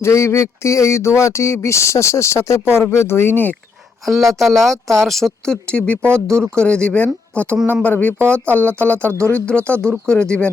যেই ব্যক্তি এই দোয়াটি বিশ্বাসের সাথে পড়বে দৈনিক, আল্লাহ তালা তার সত্তরটি বিপদ দূর করে দিবেন। প্রথম নাম্বার বিপদ, আল্লাহ তালা তার দরিদ্রতা দূর করে দিবেন।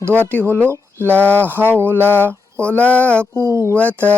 দোয়াটি হলো, লা হাওলা ওলা কুওয়াতা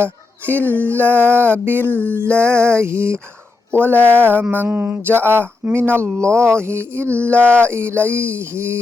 ইল্লা ওলা ইল্লা ইলাইহি।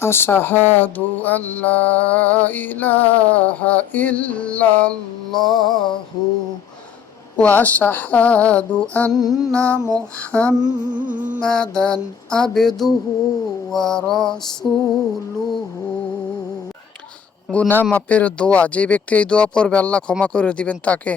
أشهد أن لا إله إلا الله وأشهد أن محمدا عبده ورسوله গুনা মাপের দোয়া যে ব্যক্তি এই দোয়া পড়বে আল্লাহ ক্ষমা করে দিবেন তাকে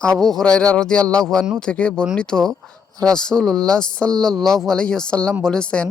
আবু হরাইরা রদি আল্লাহ থেকে বর্ণিত রাসুল্লাহ সাল্লাহ আলহিহাল্লাম বলেছেন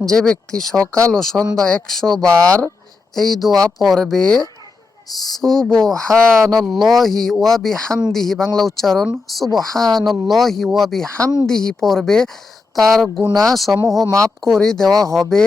যে ব্যক্তি সকাল ও সন্ধ্যা একশো বার এই দোয়া পড়বে, সুবহানাল্লাহি ওয়া বিহামদিহি, বাংলা উচ্চারণ, সুবহানাল্লাহি ওয়া বিহামদিহি পড়বে, তার গুনাহ সমূহ মাফ করে দেওয়া হবে,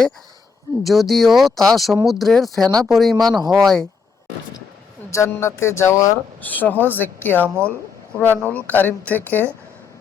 যদিও তা সমুদ্রের ফেনা পরিমাণ হয়। জান্নাতে যাওয়ার সহজ একটি আমল কুরআনুল কারিম থেকে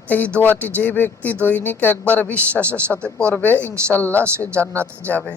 এই দোয়াটি যে ব্যক্তি দৈনিক একবার বিশ্বাসের সাথে পড়বে, ইনশাল্লাহ সে জান্নাতে যাবে।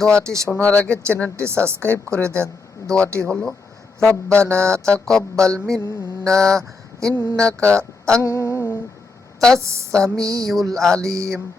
দোয়াটি শোনার আগে চ্যানেলটি সাবস্ক্রাইব করে দেন। দোয়াটি হলো, রব্বানা তাকাব্বাল মিন্না, ইন্নাকা আনতাস সামিউল আলিম,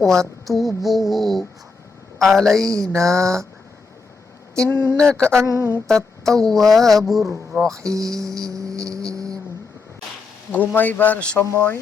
ওয়া তুবু আলাইনা, ইন্নাকা আনতাত তাওয়াবুর রহিম। ঘুমাইবার সময়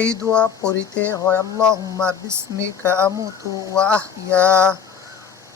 এই দোয়া পড়িতে হয়, আল্লাহুম্মা বিসমিকা আমুতু ওয়া আহইয়া।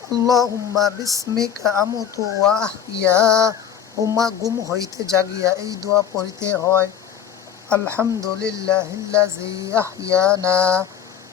আল্লাহুম্মা বিসমিকা আমুতু ওয়া আহইয়া। উমা গুম হইতে জাগিয়া এই দোয়া পড়িতে হয় আলহামদুলিল্লাহিল্লাযী আহইয়ানা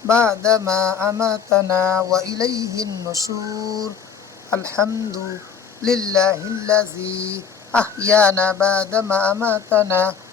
বাদামা আমাতানা ওয়া ইলাইহিন নুশুর আলহামদুলিল্লাহিল্লাযী আহইয়ানা বাদামা আমাতানা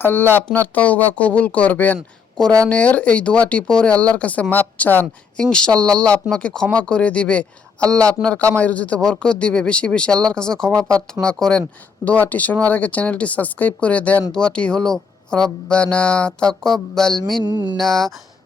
আল্লাহ আপনার তওবা কবুল করবেন। কোরআনের এই দোয়াটি পড়ে আল্লাহর কাছে মাপ চান। ইনশাল্লাহ আপনাকে ক্ষমা করে দিবে। আল্লাহ আপনার কামাই রুজিতে বরকত দিবে। বেশি বেশি আল্লাহর কাছে ক্ষমা প্রার্থনা করেন। দোয়াটি শোনার আগে চ্যানেলটি সাবস্ক্রাইব করে দেন। দোয়াটি হলো, রব্বানা তাকাব্বাল মিন্না,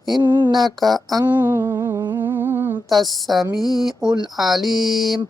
ইন্নাকা আনতাস সামিউল আলিম,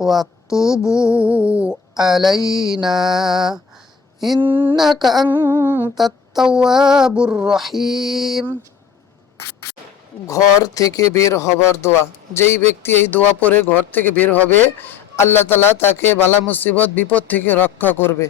ওয়া তুবু আলাইনা ইন্নাকা আনতাত তাওয়াবুর রহিম ঘর থেকে বের হবার দোয়া। যেই ব্যক্তি এই দোয়া পড়ে ঘর থেকে বের হবে, আল্লাহ তালা তাকে বালা মুসিবত, বিপদ থেকে রক্ষা করবে।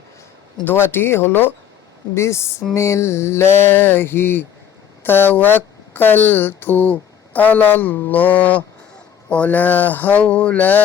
দোয়াটি হলো, বিসমিল্লাহি তাওয়াক্কালতু আলাল্লাহ, ওয়ালা হাওলা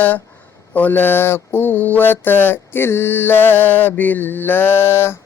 ওয়ালা কুওয়াতা ইল্লা বিল্লাহ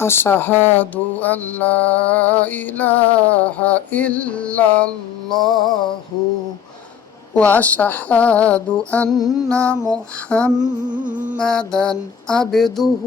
أشهد أن لا إله إلا الله وأشهد أن محمدا عبده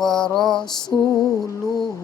ورسوله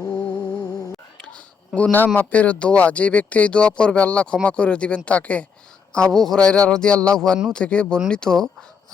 গুনা মাপের দোয়া যে ব্যক্তি এই দোয়া পড়বে আল্লাহ ক্ষমা করে দিবেন তাকে আবু হরাইরা রদি আল্লাহ থেকে বর্ণিত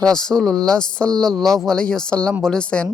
রাসুল্লাহ সাল্লাহ আলহিহাল্লাম বলেছেন,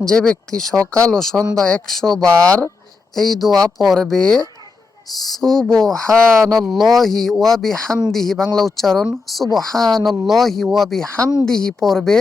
যে ব্যক্তি সকাল ও সন্ধ্যা একশো বার এই দোয়া পড়বে, সুবহানাল্লাহি ওয়া বিহামদিহি, বাংলা উচ্চারণ, সুবহানাল্লাহি ওয়া বিহামদিহি পড়বে,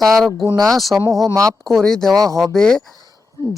তার গুনাহ সমূহ মাফ করে দেওয়া হবে,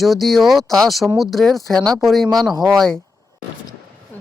যদিও তা সমুদ্রের ফেনা পরিমাণ হয়।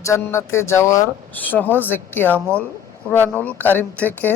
জান্নাতে যাওয়ার সহজ একটি আমল কুরআনুল কারিম থেকে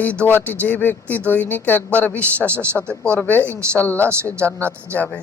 এই দোয়াটি যে ব্যক্তি দৈনিক একবার বিশ্বাসের সাথে পড়বে ইনশাল্লাহ সে জান্নাতে যাবে।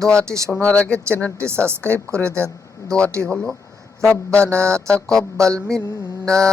দোয়াটি শোনার আগে চ্যানেলটি সাবস্ক্রাইব করে দেন। দোয়াটি হলো, রব্বানা তাকাব্বাল মিন্না,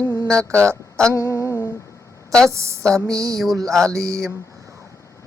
ইন্নাকা আনতাস সামিউল আলিম,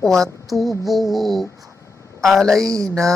ওয়া তুবু আলাইনা।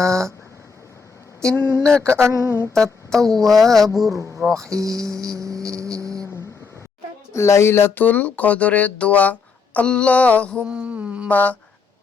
ইন্নাকা আনতাত তাওয়াবুর রহিম। লাইলাতুল কদরের দোয়া, আল্লাহুম্মা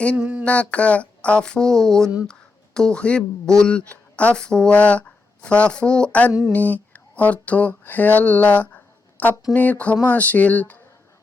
ইন্নাকা আফুন তুহিব্বুল আফওয়া, ফাফু আন্নি। অর্থ, হে আল্লাহ, আপনি ক্ষমাশীল,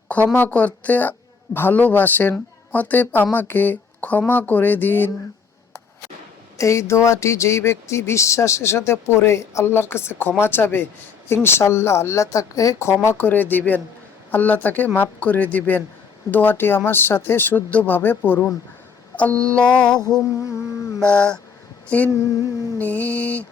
ক্ষমা করতে ভালোবাসেন, অতএব আমাকে ক্ষমা করে দিন। এই দোয়াটি যেই ব্যক্তি বিশ্বাসের সাথে পড়ে আল্লাহর কাছে ক্ষমা চাবে ইনশাল্লাহ আল্লাহ তাকে ক্ষমা করে দিবেন, আল্লাহ তাকে মাফ করে দিবেন। দোয়াটি আমার সাথে শুদ্ধভাবে পড়ুন। আল্লাহুম্মা ইন্নি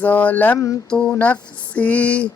জলামতু নাফসি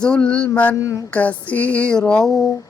জুলমান কাসীরাও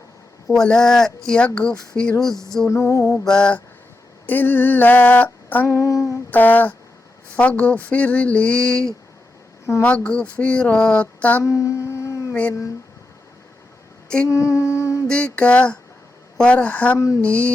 ওয়ালা ইয়াগফিরুয যুনুবা ইল্লা আংতা ফাগফিরলি মাগফিরাতাম মিন ইংদিকা ওয়ারহামনি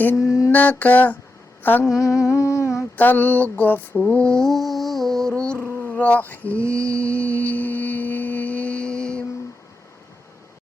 ইন্নাকা আংতাল গফুরুর রহিম